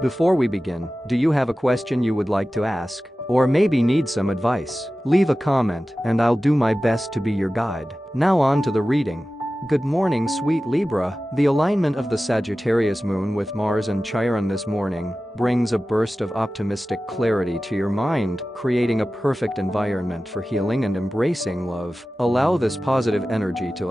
Before we begin, do you have a question you would like to ask? Or maybe need some advice? Leave a comment and I'll do my best to be your guide. Now on to the reading. Good morning sweet Libra, the alignment of the Sagittarius moon with Mars and Chiron this morning brings a burst of optimistic clarity to your mind, creating a perfect environment for healing and embracing love. Allow this positive energy to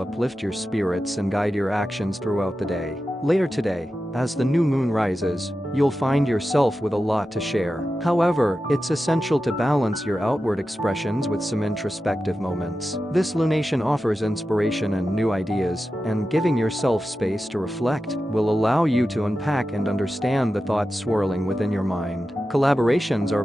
uplift your spirits and guide your actions throughout the day. Later today, as the new moon rises, you'll find yourself with a lot to share. However, it's essential to balance your outward expressions with some introspective moments. This lunation offers inspiration and new ideas, and giving yourself space to reflect will allow you to unpack and understand the thoughts swirling within your mind. Collaborations are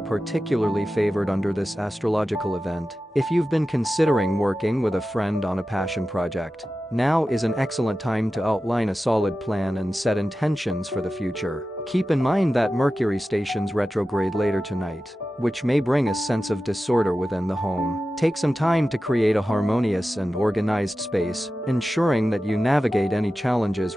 particularly favored under this astrological event. If you've been considering working with a friend on a passion project, now is an excellent time to outline a solid plan and set intentions for the future. Keep in mind that Mercury stations retrograde later tonight, which may bring a sense of disorder within the home. Take some time to create a harmonious and organized space, ensuring that you navigate any challenges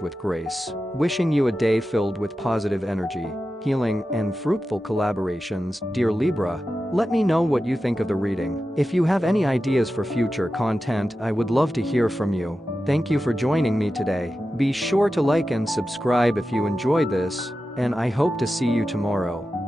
with grace. Wishing you a day filled with positive energy, healing, and fruitful collaborations, dear Libra. Let me know what you think of the reading. If you have any ideas for future content, I would love to hear from you. Thank you for joining me today. Be sure to like and subscribe if you enjoyed this, and I hope to see you tomorrow.